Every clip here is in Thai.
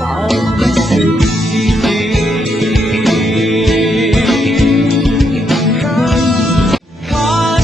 ควรู้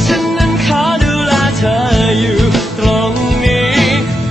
ฉันนั้นขอดูแลเธออยู่ตรงนี้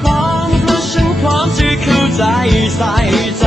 ความรู้ฉันพร้อมจะเข้าใจใส่ใจ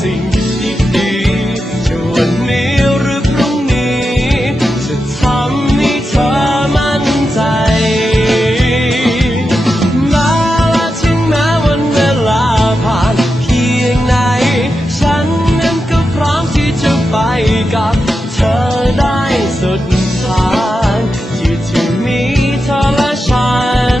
กับเธอได้สุดทางที่ที่มีเธอและฉัน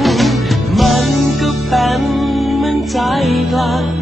มันก็เป็นเหมือนใจกลาง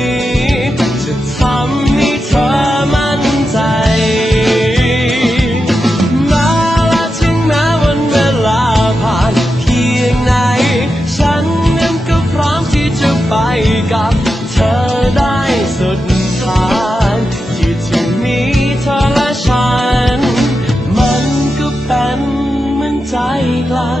来，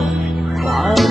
快。